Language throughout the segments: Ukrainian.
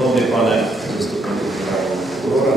Шановний пане заступник генерального прокурора,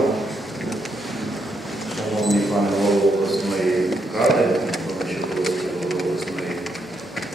шановний пане голово обласної ради, Чеховський голови обласної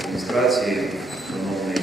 адміністрації, шановний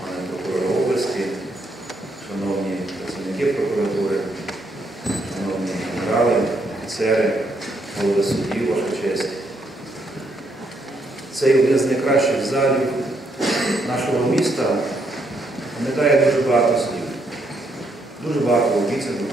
пане прокурор області, шановні працівники прокуратури, шановні генерали, офіцери, голови суддів, ваша честь. Цей один з найкращих залів нашого міста пам'ятає дуже багато слів, дуже багато обіцянок.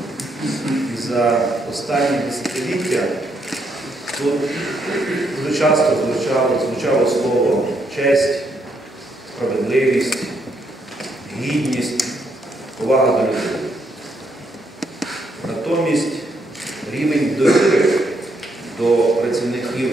І за останні десятиліття тут дуже часто звучало, звучало слово честь, справедливість, гідність, повага до людей. Натомість рівень довіри до працівників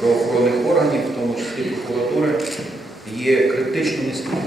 правоохоронних органів, в тому числі прокуратури, є критично низьким.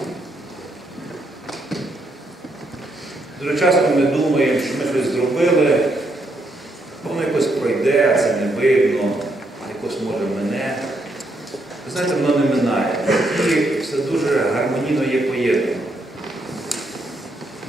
Дуже часто ми думаємо, що ми щось зробили, воно якось пройде, це не видно, якось може мене. Ви знаєте, воно не минає. І все дуже гармонійно є поєднано.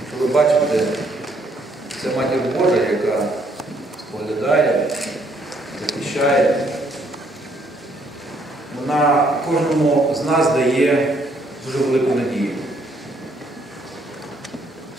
Якщо ви бачите, це матір Божа, яка споглядає, захищає. Вона кожному з нас дає дуже велику надію.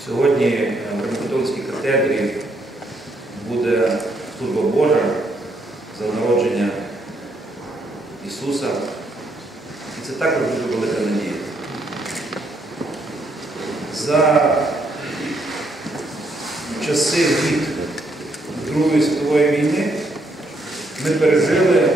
Сьогодні е, в Римокатолицькій катедрі буде служба Божа за народження Ісуса. І це також дуже велика надія. За часи від Другої світової війни ми пережили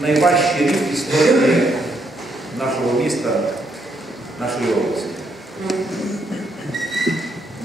найважчий рік історії нашого міста, нашої області.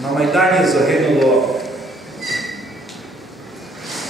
На Майдані загинуло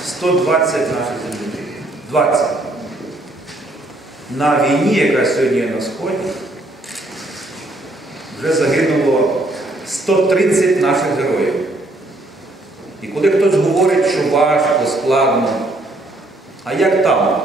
120 наших земляків. 20. На війні, яка сьогодні є на Сході, вже загинуло 130 наших героїв. І коли хтось говорить, що важко, складно, а як там?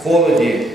В холоді,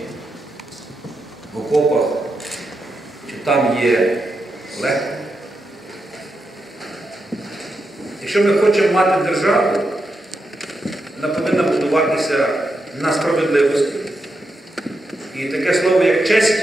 в окопах, чи там є легко? Якщо ми хочемо мати державу, вона повинна будуватися на справедливості. І таке слово, як честь,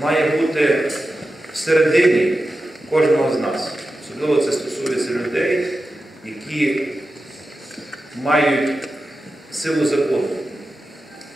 має бути всередині кожного з нас. Особливо це стосується людей, які мають силу закону,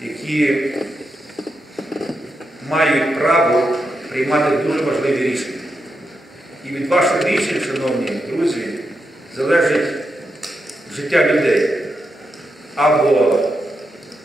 які мають право приймати дуже важливі рішення. І від ваших рішень, шановні друзі, залежить життя людей. Або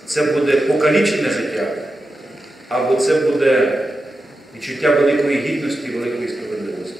це буде покалічене життя, або це буде відчуття великої гідності, великої справедливості.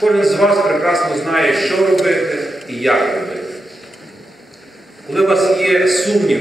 Кожен з вас прекрасно знає, що робити і як робити. Коли у вас є сумнів,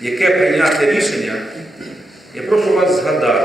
яке прийняти рішення, я прошу вас згадати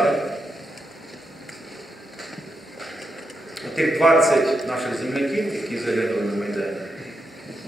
тих 20 наших земляків, які загинули на Майдані,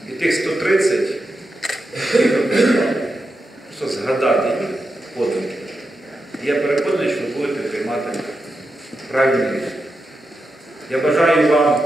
і тих 130, які що згадати їх подумки. Я переконаний, що ви будете приймати правильні рішення. Я бажаю вам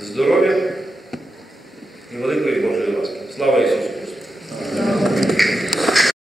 здоров'я і великої.